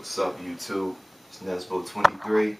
What's up, YouTube? It's Nesbo23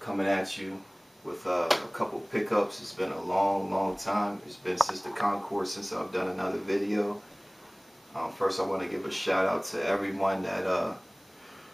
coming at you with uh, a couple pickups. It's been a long, long time. It's been since the Concord since I've done another video. Um, first, I want to give a shout out to everyone that uh,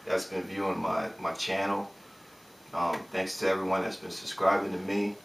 that's been viewing my my channel. Um, thanks to everyone that's been subscribing to me.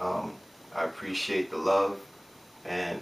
Um, I appreciate the love, and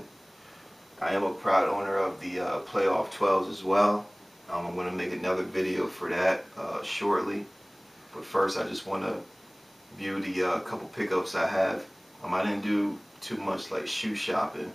I am a proud owner of the uh, Playoff 12s as well. Um, I'm going to make another video for that uh, shortly. But first, I just want to view the uh, couple pickups I have. Um, I didn't do too much like shoe shopping.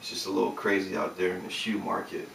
It's just a little crazy out there in the shoe market.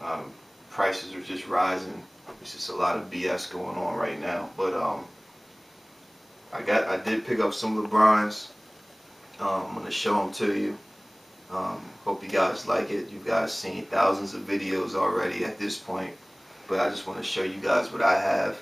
Um, prices are just rising. It's just a lot of BS going on right now. But um, I got, I did pick up some LeBrons. Um, I'm gonna show them to you. Um, hope you guys like it. You guys seen thousands of videos already at this point, but I just want to show you guys what I have,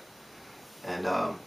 and um,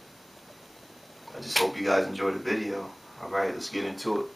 I just hope you guys enjoy the video. All right, let's get into it.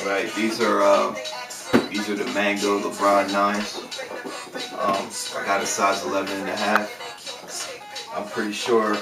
All right, these are uh, these are the Mango LeBron 9s. Um, I got a size 11 and a half. I'm pretty sure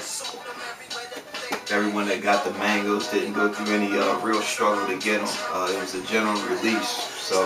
everyone that got the mangoes didn't go through any uh, real struggle to get them. Uh, it was a general release, so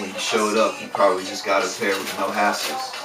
when he showed up, he probably just got a pair with no hassles.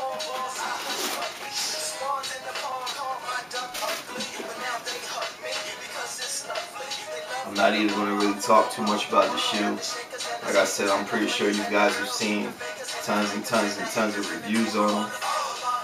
I'm not even going to really talk too much about the shoe. Like I said, I'm pretty sure you guys have seen tons and tons and tons of reviews on them.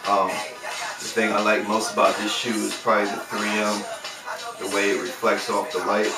Um, the thing I like most about this shoe is probably the 3M, the way it reflects off the light,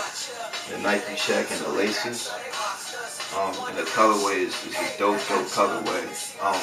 the Nike check and the laces. Um, and the colorway is, is a dope, dope colorway. Um,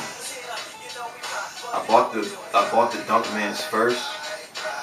I bought the I bought the Dunkmans first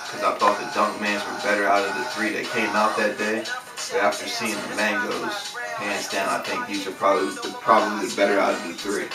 because I thought the Dunkmans were better out of the three that came out that day. But after seeing the mangoes, hands down, I think these are probably the, probably the better out of the three.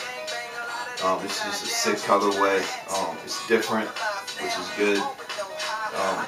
Um, it's just a sick colorway. Um, it's different, which is good. Um,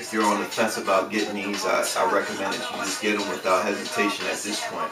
if you're on the fence about getting these, I, I recommend that you just get them without hesitation at this point.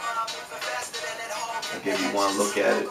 I'll give you one look at it.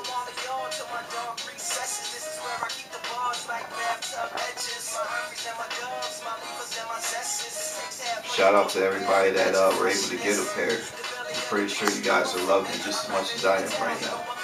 Shout out to everybody that uh, were able to get a pair. I'm pretty sure you guys are loving just as much as I am right now.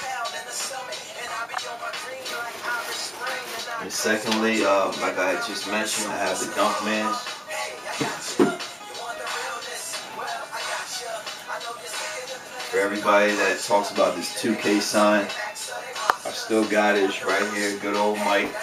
And secondly, uh, like I just mentioned, I have the Dunkmans. For everybody that talks about this 2K sign, I still got it right here. Good old Mike.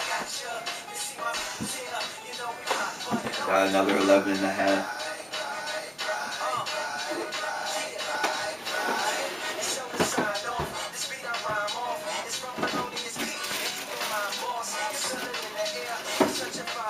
Got another 11 and a half.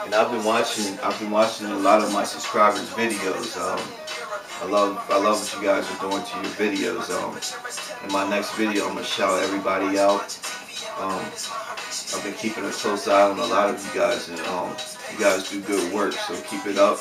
And I've been watching, I've been watching a lot of my subscribers' videos. Um, I love, I love what you guys are doing to your videos. Um, in my next video, I'm gonna shout everybody out. Um, I've been keeping a close eye on a lot of you guys, and um, you guys do good work. So keep it up.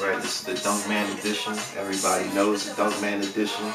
Right, this is the Dunkman edition. Everybody knows the Dunkman edition.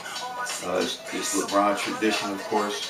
Uh, it's, it's LeBron tradition, of course.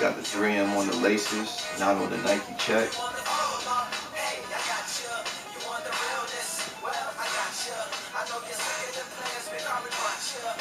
Got the 3M on the laces, not on the Nike check.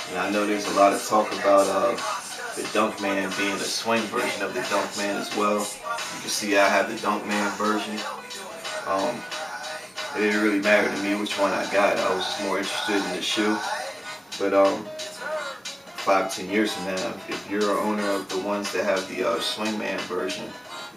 And I know there's a lot of talk about uh, the Dunkman being a swing version of the Dunkman as well. You can see I have the Dunkman version. Um, it didn't really matter to me which one I got. I was just more interested in the shoe. But um, five, ten years from now, if you're an owner of the ones that have the uh, Swingman version,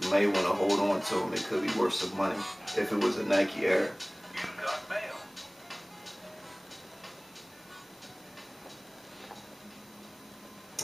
you may want to hold on to them. It could be worth some money if it was a Nike Air.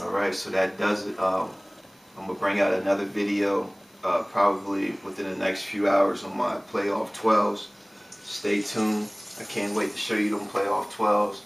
Alright, so that does it. Um, I'm going to bring out another video uh, probably within the next few hours on my playoff 12s. Stay tuned. I can't wait to show you them playoff 12s.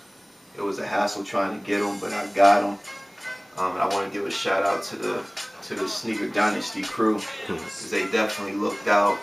It was a hassle trying to get them, but I got them. Um, and I want to give a shout out to the to the Sneaker Dynasty crew. Because they definitely looked out.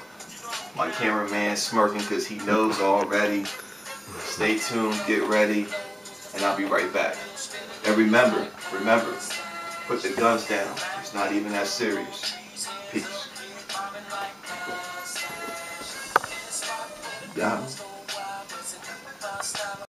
My cameraman smirking because he knows already. Stay tuned, get ready, and I'll be right back. And remember, remember, put the guns down. It's not even that serious. Peace. Yeah.